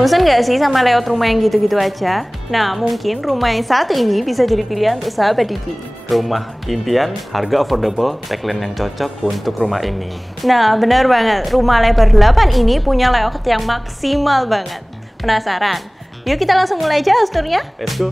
Bosen nggak sih sama layout rumah yang gitu-gitu aja? Nah, mungkin rumah yang satu ini bisa jadi pilihan untuk sahabat Divi. Rumah impian, harga affordable, tagline yang cocok untuk rumah ini. Nah, benar banget. Rumah lebar 8 ini punya layout yang maksimal banget. Penasaran? Yuk kita langsung mulai aja turnya. Let's go!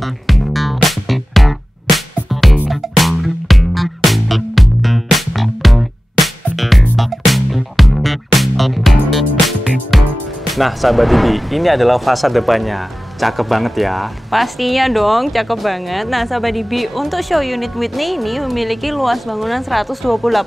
Nah, sahabat Bibi, ini adalah fasad depannya. Cakep banget ya. Pastinya dong, cakep banget. Nah, sahabat Dibi, untuk show unit Whitney ini memiliki luas bangunan 128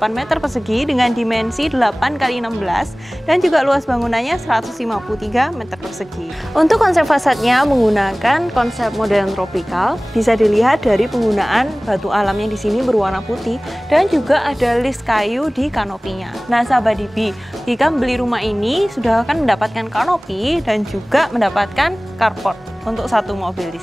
meter persegi dengan dimensi 8 x 16 dan juga luas bangunannya 153 meter persegi. Untuk konsep fasadnya menggunakan konsep modern tropikal, bisa dilihat dari penggunaan batu alamnya di sini berwarna putih dan juga ada list kayu di kanopinya. Nah, sahabat Dibi, jika beli rumah ini sudah akan mendapatkan kanopi dan juga mendapatkan carport untuk satu mobil di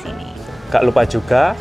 sini. Gak lupa juga,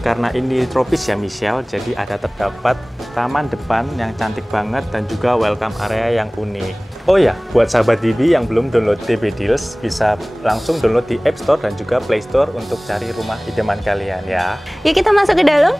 karena ini tropis ya Michelle, jadi ada terdapat taman depan yang cantik banget dan juga welcome area yang unik. Oh ya, buat sahabat DB yang belum download DB Deals, bisa langsung download di App Store dan juga Play Store untuk cari rumah idaman kalian ya. Yuk kita masuk ke dalam.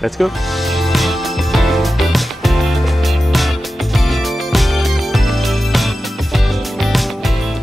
Let's go!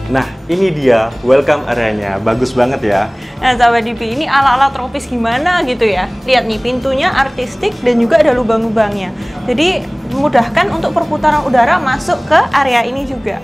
Nah, ini dia welcome areanya. Bagus banget ya. Nah, sahabat DP ini ala-ala tropis gimana gitu ya. Lihat nih, pintunya artistik dan juga ada lubang-lubangnya. Jadi, memudahkan untuk perputaran udara masuk ke area ini juga.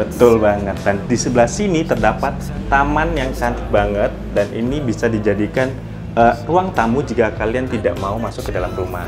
Betul banget. Dan di sebelah sini terdapat taman yang cantik banget dan ini bisa dijadikan uh, ruang tamu jika kalian tidak mau masuk ke dalam rumah.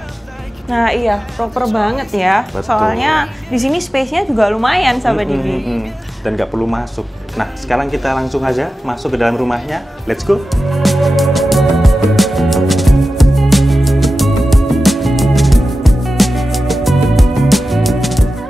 Nah iya, proper banget ya. Betul. Soalnya di sini space-nya juga lumayan, sahabat mm -hmm, mm -hmm dan nggak perlu masuk. Nah, sekarang kita langsung aja masuk ke dalam rumahnya. Let's go!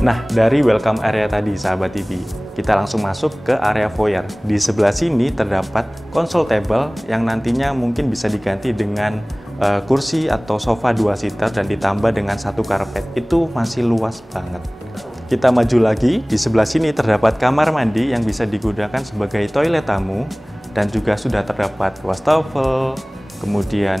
Nah, dari welcome area tadi, sahabat TV, kita langsung masuk ke area foyer. Di sebelah sini terdapat konsol table yang nantinya mungkin bisa diganti dengan uh, kursi atau sofa dua seater dan ditambah dengan satu karpet. Itu masih luas banget. Kita maju lagi, di sebelah sini terdapat kamar mandi yang bisa digunakan sebagai toilet tamu dan juga sudah terdapat wastafel, kemudian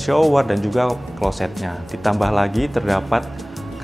shower dan juga klosetnya. Ditambah lagi terdapat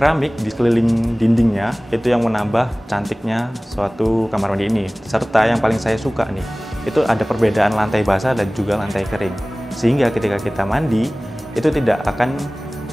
keramik di sekeliling dindingnya, itu yang menambah cantiknya suatu kamar mandi ini. Serta yang paling saya suka nih, itu ada perbedaan lantai basah dan juga lantai kering. Sehingga ketika kita mandi, itu tidak akan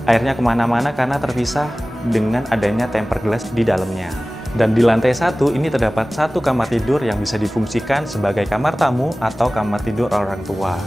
airnya ke mana-mana karena terpisah dengan adanya tempered glass di dalamnya. Dan di lantai satu ini terdapat satu kamar tidur yang bisa difungsikan sebagai kamar tamu atau kamar tidur orang tua.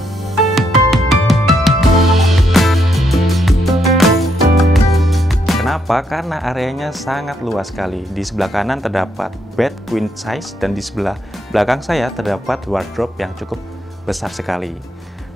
Kenapa? Karena areanya sangat luas sekali. Di sebelah kanan terdapat bed queen size dan di sebelah belakang saya terdapat wardrobe yang cukup besar sekali.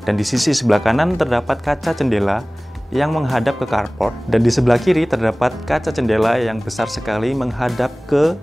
Dan di sisi sebelah kanan terdapat kaca jendela yang menghadap ke carport dan di sebelah kiri terdapat kaca jendela yang besar sekali menghadap ke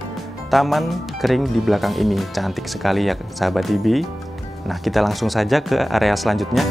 taman kering di belakang ini. Cantik sekali ya sahabat DB. Nah, kita langsung saja ke area selanjutnya.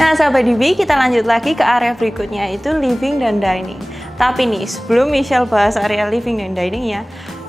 Nah, sahabat DB, kita lanjut lagi ke area berikutnya itu living dan dining. Tapi nih, sebelum Michelle bahas area living dan dining ya,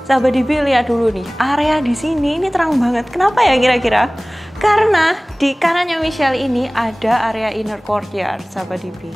sahabat DB lihat dulu nih, area di sini ini terang banget. Kenapa ya kira-kira? Karena di kanannya Michelle ini ada area inner courtyard, sahabat DB.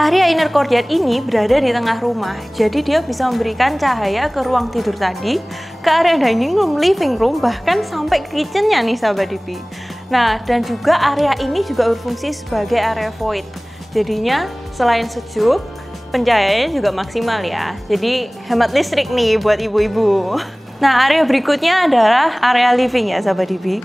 Area inner courtyard ini berada di tengah rumah, jadi dia bisa memberikan cahaya ke ruang tidur tadi, ke area dining room, living room, bahkan sampai ke kitchennya nih sahabat DB. Nah, dan juga area ini juga berfungsi sebagai area void. Jadinya selain sejuk, pencahayaannya juga maksimal ya. Jadi hemat listrik nih buat ibu-ibu. Nah, area berikutnya adalah area living ya, sahabat Dibi.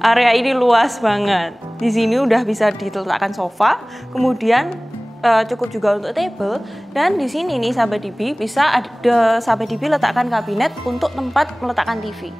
Area ini luas banget. Di sini udah bisa diletakkan sofa, kemudian uh, cukup juga untuk table, dan di sini nih, sahabat Dibi, bisa ada sahabat Dibi letakkan kabinet untuk tempat meletakkan TV.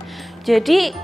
Jadi,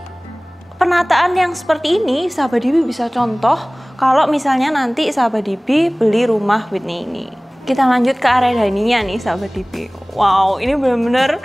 penataan yang seperti ini, sahabat Dibi bisa contoh kalau misalnya nanti sahabat Dibi beli rumah Whitney ini. Kita lanjut ke area diningnya nih, sahabat Dibi. Wow, ini benar-benar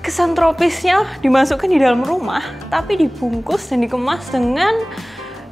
kesan tropisnya dimasukkan di dalam rumah, tapi dibungkus dan dikemas dengan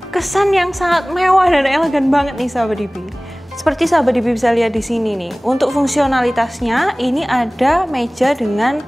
kesan yang sangat mewah dan elegan banget nih sahabat Dibi. Seperti sahabat Dibi bisa lihat di sini nih, untuk fungsionalitasnya ini ada meja dengan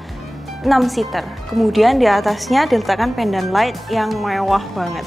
6 seater. Kemudian di atasnya diletakkan pendant light yang mewah banget.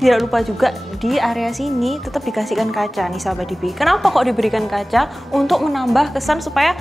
Tidak lupa juga di area sini tetap dikasihkan kaca nih sahabat DB. Kenapa kok diberikan kaca? Untuk menambah kesan supaya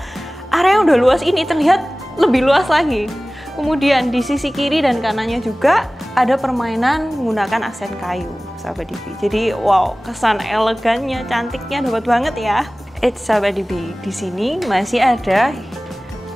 area yang udah luas ini terlihat lebih luas lagi. Kemudian di sisi kiri dan kanannya juga ada permainan menggunakan aksen kayu, sahabat DB. Jadi wow, kesan elegannya, cantiknya dapat banget ya. It's sahabat DB. Di sini masih ada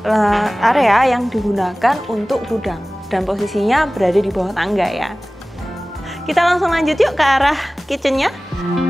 uh, area yang digunakan untuk gudang dan posisinya berada di bawah tangga ya. Kita langsung lanjut yuk ke arah kitchennya. Wah,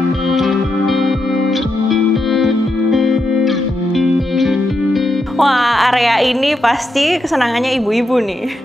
area ini pasti kesenangannya ibu-ibu nih.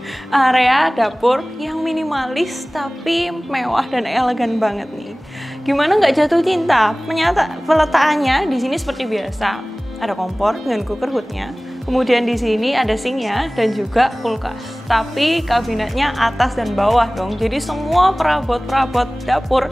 Area dapur yang minimalis tapi mewah dan elegan banget nih. Gimana nggak jatuh cinta? Menyata peletakannya di sini seperti biasa. Ada kompor dengan cooker hoodnya Kemudian di sini ada sinknya dan juga kulkas. Tapi kabinetnya atas dan bawah dong. Jadi semua perabot-perabot dapur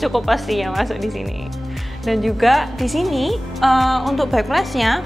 cukup pasti ya masuk di sini. Dan juga di sini uh, untuk backlashnya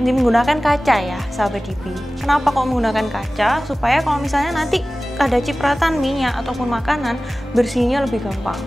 ini menggunakan kaca ya sahabat DP. Kenapa kok menggunakan kaca? Supaya kalau misalnya nanti ada cipratan minyak ataupun makanan bersihnya lebih gampang.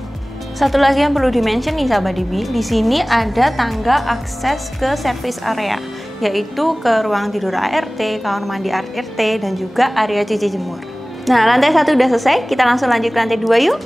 Satu lagi yang perlu dimention nih sahabat DP, di sini ada tangga akses ke service area yaitu ke ruang tidur ART, kamar mandi ART, dan juga area cuci jemur. Nah, lantai satu udah selesai, kita langsung lanjut ke lantai dua yuk.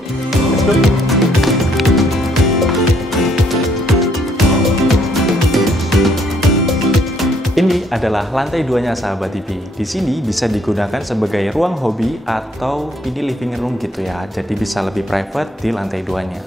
Ini adalah lantai duanya sahabat TV. Di sini bisa digunakan sebagai ruang hobi atau ini living room gitu ya. Jadi bisa lebih private di lantai duanya.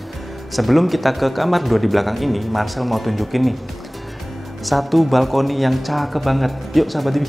Sebelum kita ke kamar dua di belakang ini, Marcel mau tunjukin nih satu balkoni yang cakep banget. Yuk sahabat Dibi.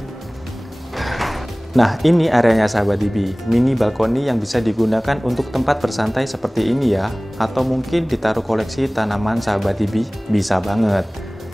Nah, ini areanya sahabat Dibi. Mini balkoni yang bisa digunakan untuk tempat bersantai seperti ini ya. Atau mungkin ditaruh koleksi tanaman sahabat Dibi, bisa banget.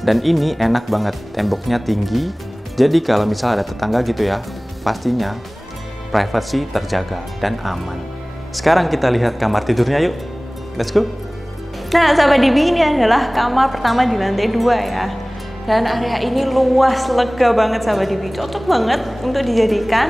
Dan ini enak banget, temboknya tinggi. Jadi kalau misal ada tetangga gitu ya, pastinya privacy terjaga dan aman. Sekarang kita lihat kamar tidurnya yuk. Let's go. Nah, sahabat Dibi ini adalah kamar pertama di lantai dua ya. Dan area ini luas, lega banget sahabat Dibi. Cocok banget untuk dijadikan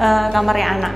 uh, kamarnya anak.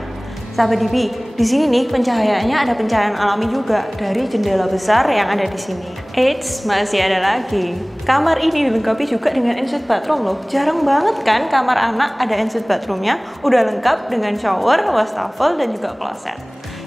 Sahabat Dibi, di sini nih pencahayaannya ada pencahayaan alami juga dari jendela besar yang ada di sini. Eits, masih ada lagi. Kamar ini dilengkapi juga dengan ensuite bathroom loh. Jarang banget kan kamar anak ada ensuite bathroomnya. Udah lengkap dengan shower, wastafel, dan juga closet.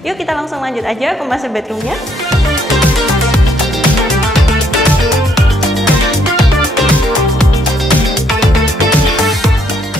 Yuk kita langsung lanjut aja ke master bedroomnya.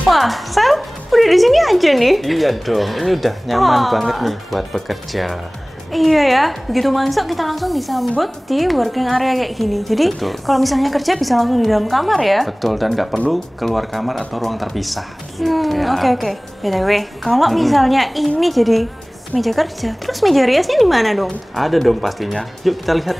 Wah, Sel udah di sini aja nih. Iya dong, ini udah nyaman oh. banget nih buat bekerja. Iya ya, begitu masuk kita langsung disambut di working area kayak gini. Jadi kalau misalnya kerja bisa langsung di dalam kamar ya. Betul, dan nggak perlu keluar kamar atau ruang terpisah. Gitu hmm, ya. oke oke. BTW, kalau hmm. misalnya ini jadi meja kerja, terus meja riasnya di mana dong? Ada dong pastinya. Yuk kita lihat.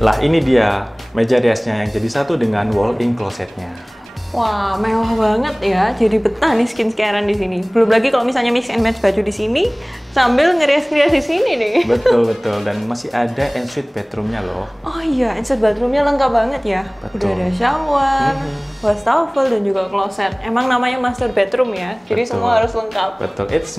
Lah ini dia meja riasnya yang jadi satu dengan wall-in closetnya. Wah, mewah banget ya. Jadi betah nih skin-scarean di sini. Belum lagi kalau misalnya mix and match baju di sini sambil ngerias-ngerias di sini nih. Betul, betul. Dan masih ada ensuite bedroomnya loh. Oh iya, ensuite bedroomnya lengkap banget ya. Betul. Udah ada shower, mm -hmm. wastafel, dan juga closet. Emang namanya master bedroom ya. Jadi betul. semua harus lengkap. Betul. It's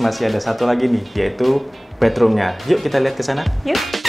masih ada satu lagi nih, yaitu bedroomnya. Yuk kita lihat ke sana. Yuk.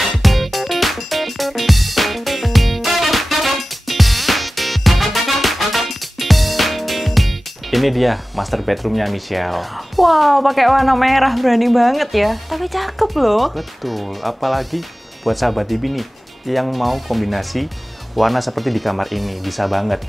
Ini dia master bedroomnya Michelle. Wow, pakai warna merah berani banget ya. Tapi cakep loh. Betul, apalagi buat sahabat Dibi nih yang mau kombinasi warna seperti di kamar ini bisa banget.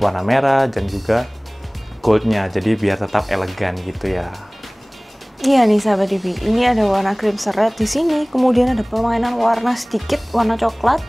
Warna merah dan juga goldnya, jadi biar tetap elegan gitu ya. Iya nih sahabat Dibi, ini ada warna krim seret di sini, kemudian ada permainan warna sedikit, warna coklat,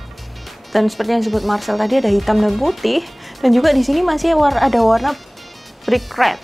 dan seperti yang disebut Marcel tadi ada hitam dan putih, dan juga di sini masih ada warna brick red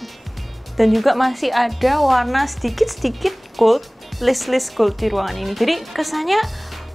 dan juga masih ada warna sedikit-sedikit gold list-list gold di ruangan ini jadi kesannya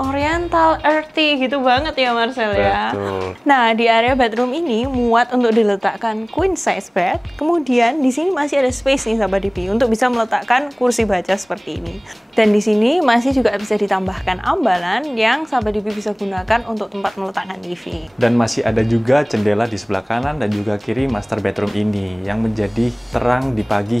oriental, earthy gitu banget ya Marcel ya. Betul. Nah, di area bedroom ini muat untuk diletakkan queen size bed. Kemudian di sini masih ada space nih sahabat DP untuk bisa meletakkan kursi baca seperti ini. Dan di sini masih juga bisa ditambahkan ambalan yang sahabat DP bisa gunakan untuk tempat meletakkan TV. Dan masih ada juga jendela di sebelah kanan dan juga kiri master bedroom ini yang menjadi terang di pagi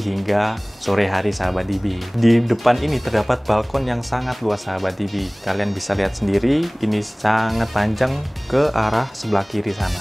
hingga sore hari sahabat DB. Di depan ini terdapat balkon yang sangat luas sahabat DB. Kalian bisa lihat sendiri, ini sangat panjang ke arah sebelah kiri sana.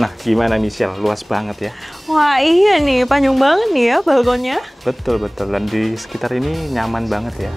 Nah, gimana Michelle? Luas banget ya? Wah iya nih, panjang banget nih ya balkonnya. Betul, betul. Dan di sekitar ini nyaman banget ya.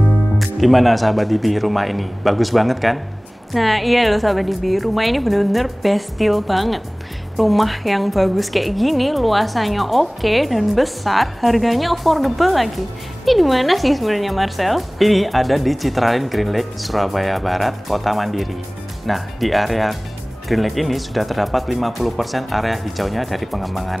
Gimana sahabat DB rumah ini? Bagus banget kan? Nah iya loh sahabat DB, rumah ini bener-bener bestil banget. Rumah yang bagus kayak gini, luasannya oke dan besar, harganya affordable lagi. Ini di mana sih sebenarnya Marcel? Ini ada di Citrarin Green Lake, Surabaya Barat, Kota Mandiri. Nah, di area Green Lake ini sudah terdapat 50% area hijaunya dari pengembangan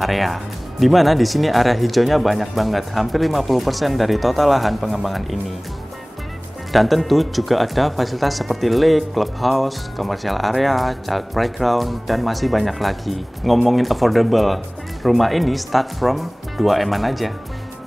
area. Di mana di sini area hijaunya banyak banget, hampir 50% dari total lahan pengembangan ini. Dan tentu juga ada fasilitas seperti lake, clubhouse, commercial area, child playground, dan masih banyak lagi. Ngomongin affordable, rumah ini start from 2 eman aja.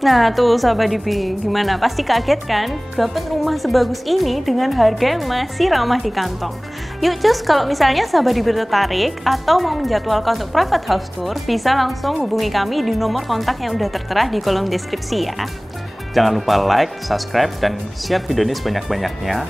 Nah tuh sahabat DP, gimana? Pasti kaget kan? Dapat rumah sebagus ini dengan harga yang masih ramah di kantong. Yuk cus, kalau misalnya sahabat DP tertarik atau mau menjadwalkan untuk private house tour, bisa langsung hubungi kami di nomor kontak yang udah tertera di kolom deskripsi ya. Jangan lupa like, subscribe, dan share video ini sebanyak-banyaknya.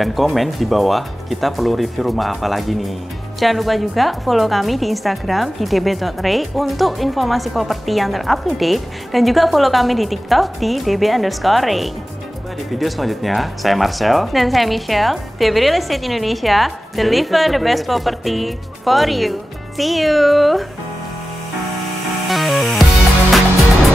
Dan komen di bawah, kita perlu review rumah apa lagi nih. Jangan lupa juga follow kami di Instagram di db.ray untuk informasi properti yang terupdate dan juga follow kami di TikTok di db underscore ray. Di video selanjutnya, saya Marcel. Dan saya Michelle, DB Real Estate Indonesia, deliver the best property for you. See you!